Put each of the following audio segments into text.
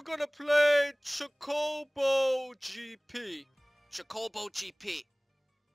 we're gonna play Chocobo GP. Chocobo GP.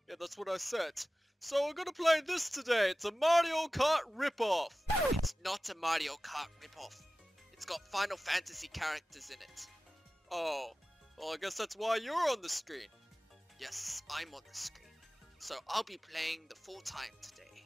Yeah, that's what I said. So we're gonna play this today. It's a Mario Kart ripoff. It's not a Mario Kart ripoff. It's got Final Fantasy characters in it. Oh, well I guess that's why you're on the screen. Yes, I'm on the screen. So I'll be playing the full time today.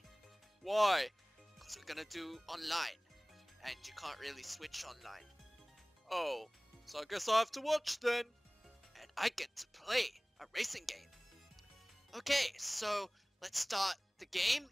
Why? Because we're gonna do online. And you can't really switch online. Oh, so I guess I have to watch then. And I get to play a racing game. Okay, so let's start the game.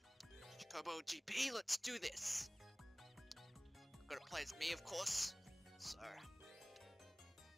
Chocobo GP, let's do this. I'm gonna play as me, of course. So,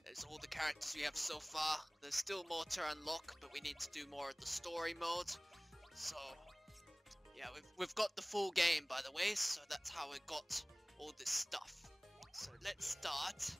there's all the characters we have so far. There's still more to unlock, but we need to do more of the story mode. So, yeah, we've, we've got the full game, by the way, so that's how we got all this stuff. So let's start.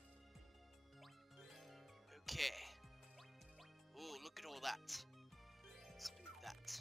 Okay. Ooh, look at all that. Let's do that.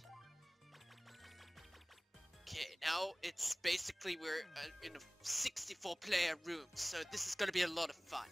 Okay, now it's basically we're uh, in a 64 player room, so this is gonna be a lot of fun.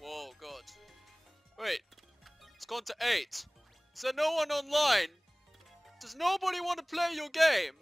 Whoa, God. Wait, it's gone to 8. Is there no one online? Does nobody want to play your game?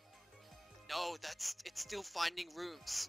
No, that's it's still finding rooms.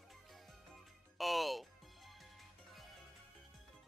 Oh,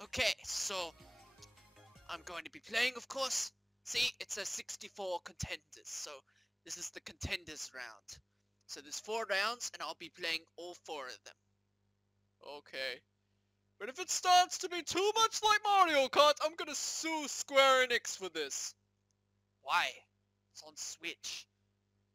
Okay, so I'm going to be playing, of course. See, it says 64 contenders, so this is the contenders round. So there's four rounds, and I'll be playing all four of them. okay. But if it starts to be too much like Mario Kart, I'm gonna sue Square Enix for this. Why? It's on Switch.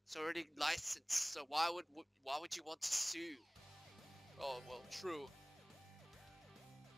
It's already licensed, so why would why would you want to sue? Oh, well, true.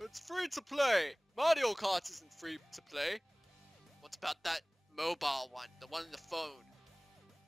It's free to play. Mario Kart isn't free to play. What about that mobile one, the one on the phone?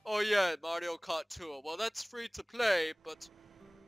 Oh yeah, Mario Kart Tour. Well, that's free to play, but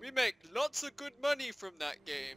we make lots of good money from that game.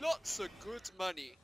Lots of good money.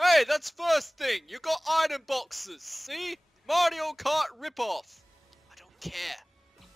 Hey, that's first thing. You got item boxes. See? Mario Kart ripoff. I don't care.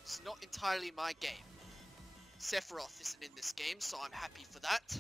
It's not entirely my game. Sephiroth isn't in this game, so I'm happy for that.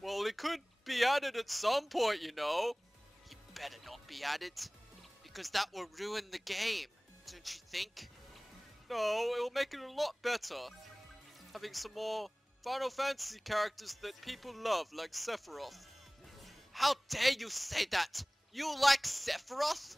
Well, it could be added at some point, you know. You better not be added, because that will ruin the game, don't you think? No, it'll make it a lot better. Having some more Final Fantasy characters that people love, like Sephiroth. How dare you say that? You like Sephiroth?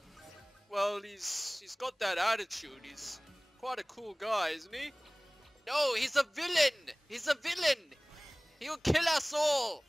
Well, he's he's got that attitude. He's quite a cool guy, isn't he? No, he's a villain! He's a villain! He'll kill us all!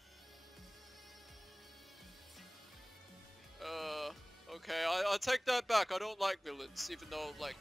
Uh, okay, I, I'll take that back. I don't like villains, even though, like,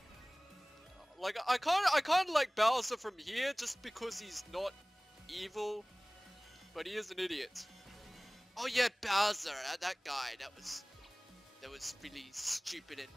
like I of I of like Bowser from here just because he's not evil, but he is an idiot. Oh yeah, Bowser, uh, that guy, that was, that was really stupid and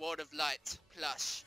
World of Light plush.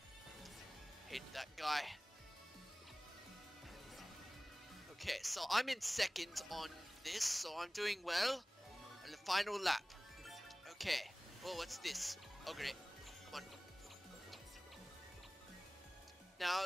Hate that guy. Okay, so I'm in second on this, so I'm doing well. And the final lap. Okay. Oh, what's this? Oh, great. Come on. Now,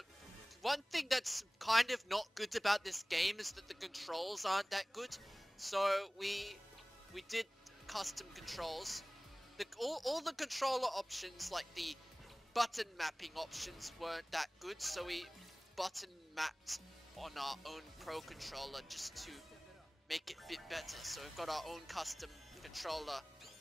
one thing that's kind of not good about this game is that the controls aren't that good. So we we did custom controls. The, all, all the controller options, like the button mapping options, weren't that good. So we button mapped on our own Pro controller just to make it a bit better. So we've got our own custom controller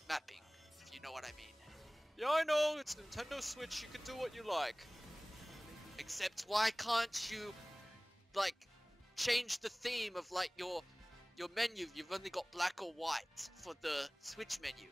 mapping, if you know what I mean. Yeah, I know. It's Nintendo Switch. You can do what you like. Except why can't you, like, change the theme of, like, your your menu? You've only got black or white for the Switch menu.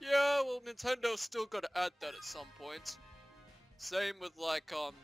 Yeah, well, Nintendo's still got to add that at some point. Same with like um,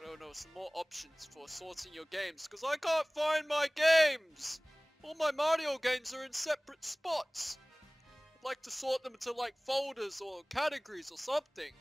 I don't know, some more options for sorting your games, because I can't find my games! All my Mario games are in separate spots. Like to sort them into like folders or categories or something.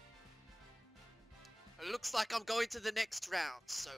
It looks like I'm going to the next round, so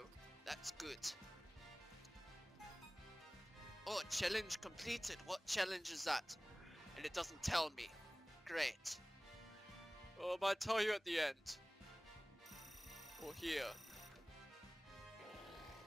that's good. Oh, challenge completed. What challenge is that? And it doesn't tell me. Great. Oh, well, I might tell you at the end. Or here.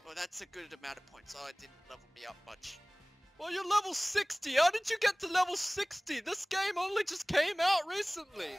Well, that's a good amount of points. Oh, it didn't level me up much. Well, you're level 60. How did you get to level 60? This game only just came out recently.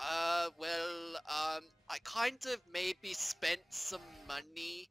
Uh, well, um, I kind of maybe spent some money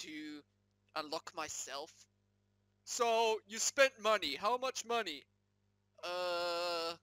to unlock myself. So, you spent money. How much money? Uh,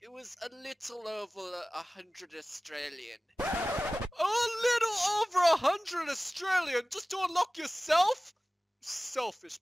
it was a little over a hundred Australian. A little over a hundred Australian just to unlock yourself? Selfish.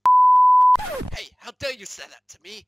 Hey, how dare you say that to me?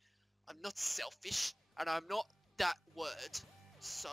I'm not selfish, and I'm not that word. So,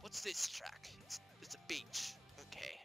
what's this track? It's, it's a beach. Okay.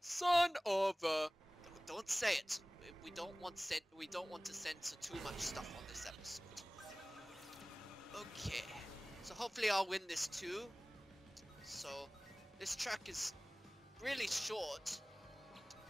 Son of a... Don't say it. We don't want cen we don't want to censor too much stuff on this episode. Okay. So hopefully I'll win this too. So this track is really short,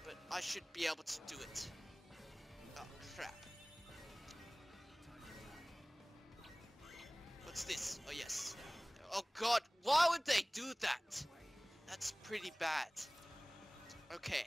but I should be able to do it. God, why would they do that? That's pretty bad. Okay.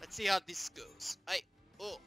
Let's see how this goes. Hey, oh,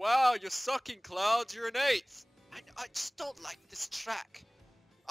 Wow, you're sucking, Cloud. You're an eighth. I, I just don't like this track.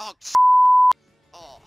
Oh, oh.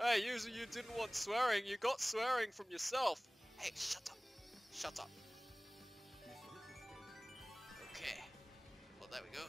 Hey, usually you didn't want swearing. You got swearing from yourself. Hey, shut up. Shut up. Okay. Well, there we go.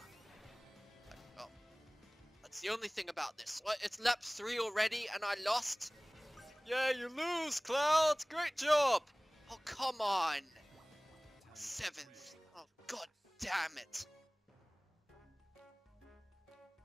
The only thing about this. It's lap 3 already and I lost? Yeah, you lose, Cloud. Great job. Oh, come on. Seventh. Oh, god damn it.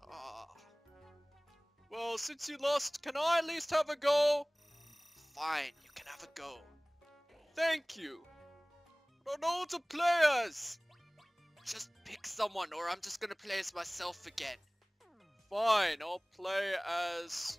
Oh, Well, since you lost, can I at least have a go? fine. You can have a go. Thank you. I don't know the players. Just pick someone or I'm just gonna play as myself again. Fine, I'll play as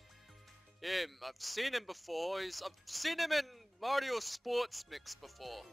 him. I've seen him before. He's I've seen him in Mario Sports Mix before.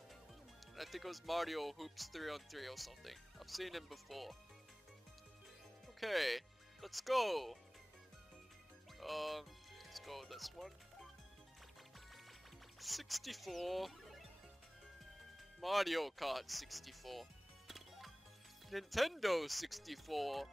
I think it was Mario Hoops 3 on 3 or something. I've seen him before. Okay, let's go. Um, let's go this one. 64. Mario Kart 64. Nintendo 64.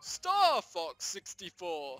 Star Fox 64.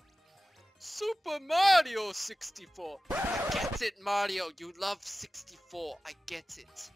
Super Mario 64. I get it, Mario. You love 64. I get it.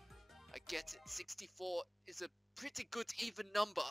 I get it. 64 is a pretty good even number.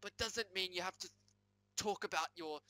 But doesn't mean you have to talk about your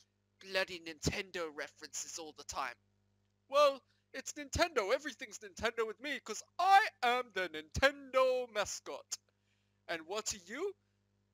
bloody Nintendo references all the time. Well, it's Nintendo. Everything's Nintendo with me because I am the Nintendo mascot. And what are you?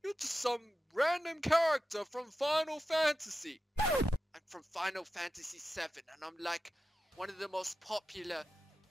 You're just some random character from Final Fantasy. I'm from Final Fantasy VII, and I'm like one of the most popular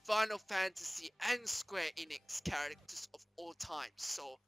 Final Fantasy and Square Enix characters of all time. So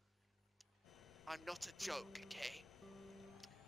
I'm not a joke, okay?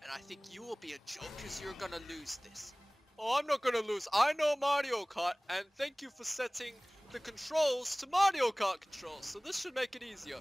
And I think you will be a joke because you're gonna lose this. Oh, I'm not gonna lose. I know Mario Kart, and thank you for setting the controls to Mario Kart controls. So this should make it easier.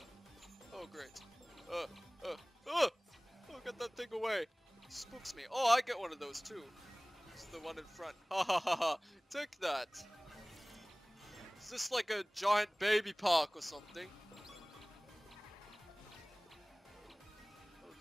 Oh, great. Uh, uh, uh! Oh, get that thing away. Spooks me. Oh, I get one of those too. It's the one in front. Ha ha ha ha. Take that. Is this like a giant baby park or something?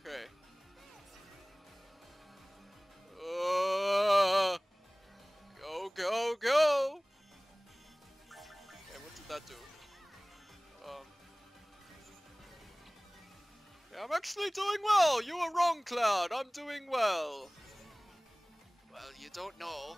Okay. Uh, go, go, go! Okay, what did that do? I'm actually doing well! You were wrong, Cloud! I'm doing well! Well, you don't know.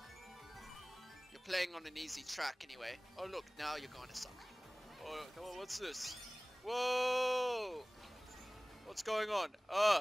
You're playing on an easy track anyway. Oh look, now you're going to suck. Oh, no, what's this? Whoa! What's going on? Uh!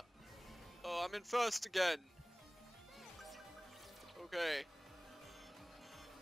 Oh, I'm in first again. Okay.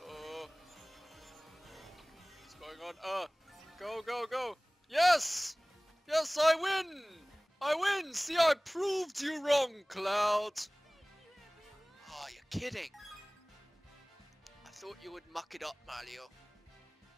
Oh. What's going on? Uh! Go, go, go! Yes! Yes, I win! I win! See, I proved you wrong, Cloud! Oh, you're kidding. I thought you would muck it up, Mario.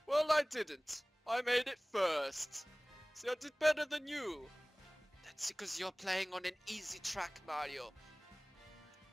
Well, I didn't. I made it first. See, I did better than you. That's because you're playing on an easy track, Mario.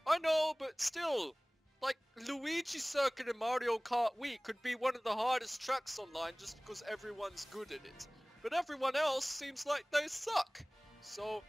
I know, but still. like Luigi Circuit in Mario Kart Wii could be one of the hardest tracks online just because everyone's good at it. But everyone else seems like they suck. So,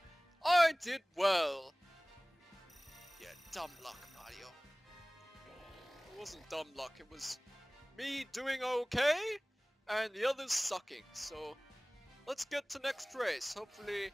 I did well. Yeah, dumb luck, Mario. It wasn't dumb luck, it was me doing okay and the others sucking. So, let's get to next race. Hopefully,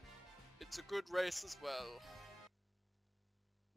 it's a good race as well.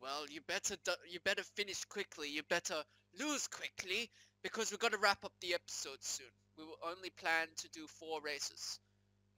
Well, you better you better finish quickly. You better lose quickly because we're gonna wrap up the episode soon. We will only plan to do four races.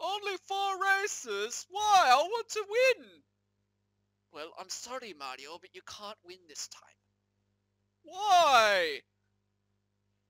Only four races? Why? I want to win! Well, I'm sorry, Mario, but you can't win this time Why?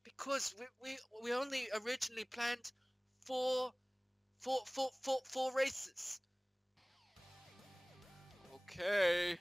because we we, we only originally planned four, four, four, four, four races. Okay.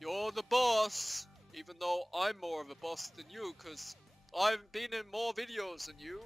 You're the boss. Even though I'm more of a boss than you, because I've been in more videos than you.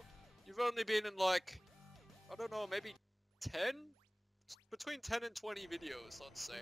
You've only been in like, I don't know, maybe 10? Between 10 and 20 videos, let's say.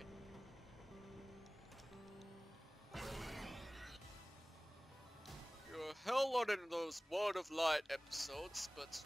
You're a hell lot in those World of Light episodes, but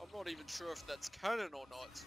I'm not even sure if that's canon or not.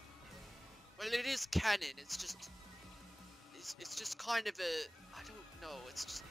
Well, it is canon. It's just, it's, it's just kind of a, I don't know. It's just,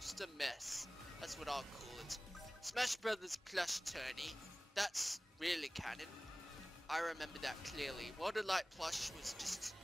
just a mess. That's what I'll call it. Smash Brothers plush tourney. That's really canon. I remember that clearly. World of Light plush was just,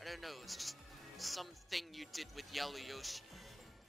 I don't know. It's just something you did with Yellow Yoshi.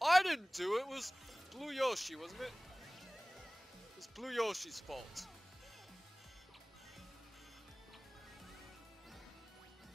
I didn't do it, it was Blue Yoshi, wasn't it? It was Blue Yoshi's fault.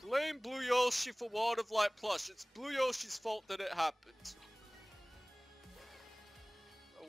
Blame Blue Yoshi for of Light Plush. It's Blue Yoshi's fault that it happened.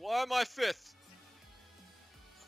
Why am I fifth?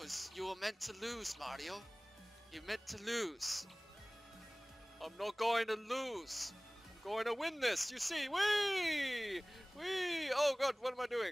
Cause you were meant to lose, Mario. You meant to lose. I'm not going to lose. I'm going to win this. You see, wee, wee. Oh God, what am I doing?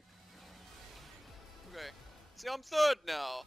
Okay. See, I'm third now.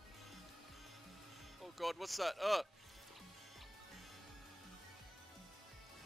Oh God, what's that? Uh.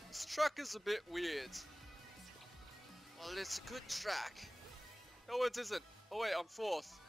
This track is a bit weird. Well, it's a good track. No, it isn't. Oh wait, I'm fourth.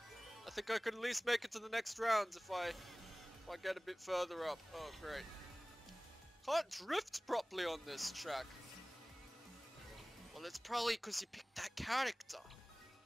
I think I could at least make it to the next round if I, if I get a bit further up. Oh great. Can't drift properly on this track. Well, it's probably because you picked that character.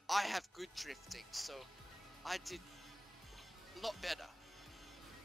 I have good drifting, so I did a lot better.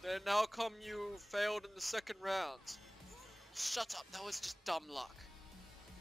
Then how come you failed in the second round? Shut up, that was just dumb luck.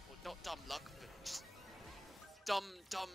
Well, not dumb luck, but just dumb, dumb,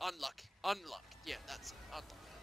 unluck. Unluck. Yeah, that's it. Unluck.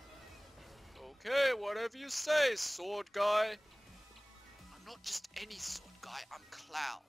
Okay, whatever you say, sword guy. I'm not just any sword guy, I'm Cloud.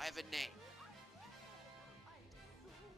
I have a name.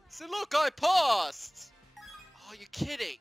So look, I passed! Oh, you're kidding.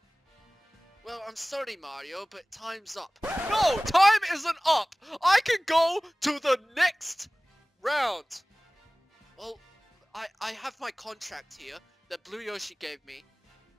Well, I'm sorry, Mario, but time's up. No, time isn't up! I can go to the next round! Well, I, I have my contract here that Blue Yoshi gave me.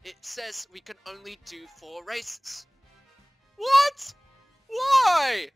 It says we can only do four races. What? Why?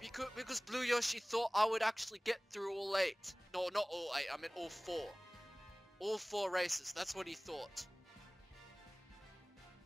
Because, because Blue Yoshi thought I would actually get through all eight. No, not all eight, I meant all four. All four races, that's what he thought.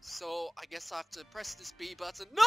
So, I guess I have to press this B button. No!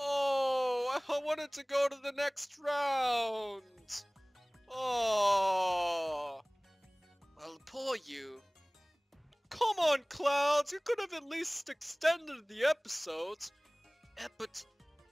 Oh, I wanted to go to the next round. You could have at least extended the episodes. Yeah, but,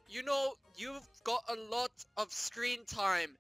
you know, you've got a lot of screen time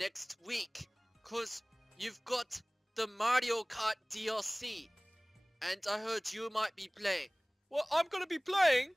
next week. Cause you've got the Mario Kart DLC. And I heard you might be playing. Well, I'm gonna be playing.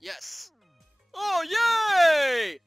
Yes. Oh, yay!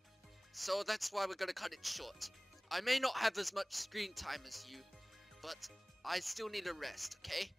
So that's why we're gonna cut it short. I may not have as much screen time as you, but I still need a rest, okay?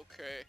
Okay.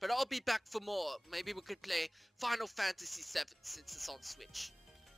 But I'll be back for more. Maybe we could play Final Fantasy VII since it's on Switch.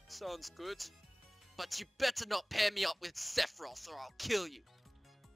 Sounds good. But you better not pair me up with Sephiroth or I'll kill you.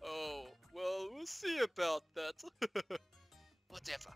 Oh, well, we'll see about that. Whatever.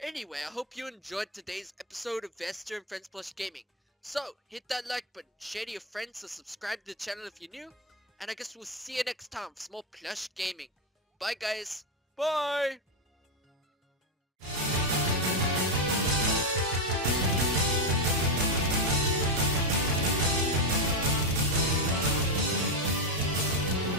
Anyway, I hope you enjoyed today's episode of Vester and Friends Plush Gaming. So, hit that like button, share to your friends, or subscribe to the channel if you're new. And I guess we'll see you next time for some more Plush Gaming. Bye, guys. Bye!